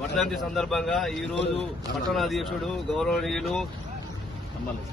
వర్ధంతి సందర్భంగా ఈ రోజు పట్టణ అధ్యక్షుడు గౌరవనీయులు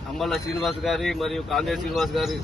అంబల్ల శ్రీనివాస్ గారి మరియు కాంగ్రెస్ శ్రీనివాస్ గారి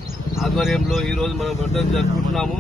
ఆధ్వర్యంలో ఈ రోజు మనం వర్ధంతి జరుపుకుంటున్నాము.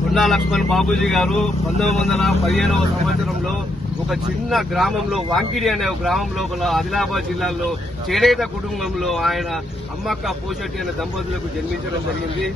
గుండా లక్ష్మణ్ బాబూజీ గారు పంతొమ్మిది వందల పదిహేనవ సంవత్సరంలో ఒక చిన్న గ్రామంలో వాంకిడి అనే గ్రామం లోపల ఆదిలాబాద్ జిల్లాలో చేనేత కుటుంబంలో ఆయన అమ్మక్క పోషటి అనే దంపతులకు జన్మించడం జరిగింది.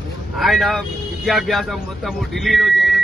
ఆయన విద్యాభ్యాసం మొత్తము ఢిల్లీలో చేయడం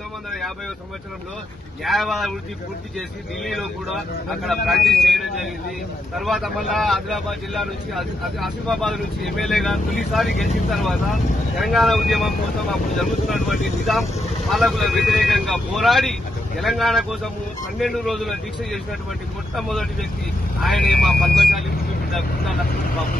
పంతొమ్మిది వందల యాభై సంవత్సరంలో న్యాయవాద వృత్తి పూర్తి చేసి ఢిల్లీలో కూడా అక్కడ ప్రాక్టీస్ చేయడం జరిగింది. తర్వాత మళ్ళా ఆదిలాబాద్ జిల్లా నుంచి ఆసి- ఆసిఫాబాద్ నుంచి ఎమ్మెల్యేగా తొలిసారి గెలిచిన తర్వాత తెలంగాణ ఉద్యమం కోసం అప్పుడు జరుగుతున్నటువంటి నిజాం పాలకుల వ్యతిరేకంగా పోరాడి తెలంగాణ కోసము పన్నెండు రోజుల దీక్ష చేసినటువంటి మొట్టమొదటి వ్యక్తి ఆయనే మా పద్మశాలి ముందు కుందా లక్ష్మణ్ బాబు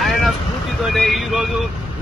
ఆయన స్ఫూర్తితోనే ఈ రోజు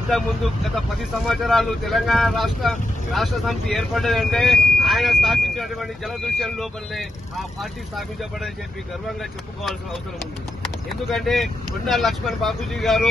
ఇంతకు ముందు గత పది సంవత్సరాలు తెలంగాణ రాష్ట్ర రాష్ట్ర సమితి ఏర్పడ్డదంటే ఆయన స్థాపించినటువంటి జలదృశ్యం లోపలనే ఆ పార్టీ స్థాపించబడని చెప్పి గర్వంగా చెప్పుకోవాల్సిన అవసరం ఉంది. ఎందుకంటే కొండా లక్ష్మణ్ బాబుజీ గారు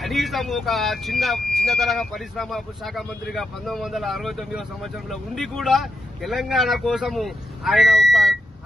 కనీసం ఒక చిన్న చిన్న తరహా పరిశ్రమ శాఖ మంత్రిగా పంతొమ్మిది వందల అరవై తొమ్మిదవ సంవత్సరంలో ఉండి కూడా తెలంగాణ కోసము ఆయన ఒక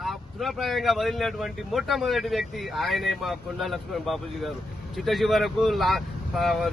ఆ తృణప్రాయంగా వదిలినటువంటి మొట్టమొదటి వ్యక్తి ఆయనే మా కొండా లక్ష్మణ్ బాబుజీ గారు. చిట్ట చివరకు లా-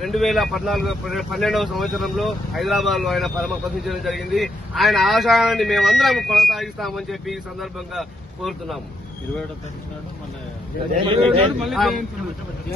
రెండు వేల పద్నాలుగు పన్నెండవ సంవత్సరంలో హైదరాబాద్లో ఆయన పరమపదించడం జరిగింది. ఆయన ఆశయాన్ని మేమందరం కొనసాగిస్తామని చెప్పి ఈ సందర్భంగా కోరుతున్నాము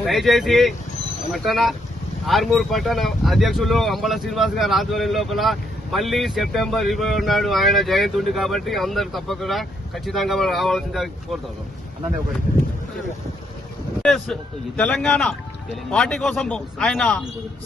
దయచేసి పట్టణ ఆర్మూర్ పట్టణ అధ్యక్షులు అంబల శ్రీనివాస్ గారి ఆధ్వర్యం లోపల మళ్ళీ సెప్టెంబర్ ఇరవై నాడు ఆయన జయంతి ఉంది కాబట్టి అందరూ తప్పకుండా ఖచ్చితంగా మనం రావాల్సిందిగా కోరుతున్నాం. తెలంగాణ పార్టీ కోసం ఆయన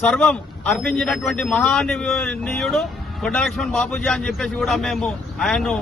సర్వం అర్పించినటువంటి మహానీయుడు కొండలక్ష్మణ్ బాబూజీ అని చెప్పేసి కూడా మేము ఆయన్ను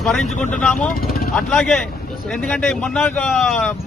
స్మరించుకుంటున్నాము. అట్లాగే ఎందుకంటే మొన్న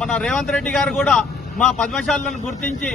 మన రేవంత్ రెడ్డి గారు కూడా మా పద్మశాలను గుర్తించి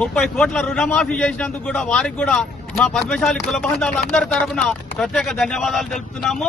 ముప్పై కోట్ల రుణమాఫీ చేసినందుకు కూడా వారికి కూడా మా పద్మశాలి కుల అందరి తరఫున ప్రత్యేక ధన్యవాదాలు తెలుపుతున్నాము.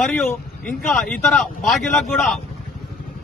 మరియు ఇంకా ఇతర బాకీలకు కూడా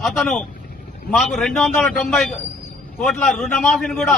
అతను మాకు రెండు వందల తొంభై కోట్ల రుణమాఫీని కూడా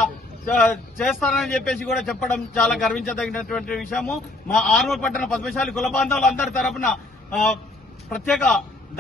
చేస్తారని చెప్పేసి కూడా చెప్పడం చాలా గర్వించదగినటువంటి విషయము. మా ఆర్మూర్ పట్టణ పద్మశాలి కుల బాంధవులందరి తరపున ప్రత్యేక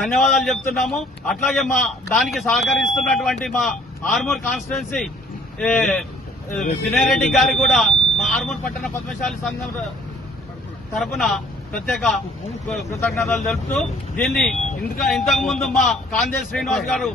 ధన్యవాదాలు చెప్తున్నాము. అట్లాగే మా దానికి సహకరిస్తున్నటువంటి మా ఆర్మూర్ కాన్స్టిట్యున్సీ వినయ్ రెడ్డి గారు కూడా మా ఆర్మూర్ పట్టణ పద్మశాలి సంఘం తరపున ప్రత్యేక కృతజ్ఞతలు తెలుపుతూ దీన్ని ఇంతకు ముందు మా కాందే శ్రీనివాస్ గారు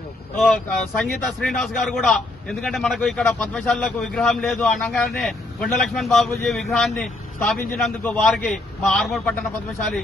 సంగీత శ్రీనివాస్ గారు కూడా ఎందుకంటే మనకు ఇక్కడ పద్మశాలకు విగ్రహం లేదు అనగానే కొండలక్ష్మణ్ బాబుజీ విగ్రహాన్ని స్థాపించినందుకు వారికి మా ఆర్మూర్ పట్టణ పద్మశాలి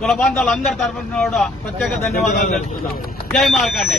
కుల బాంధవులందరి తరఫున కూడా ప్రత్యేక ధన్యవాదాలు తెలుపుతున్నాం. జై మార్కండే.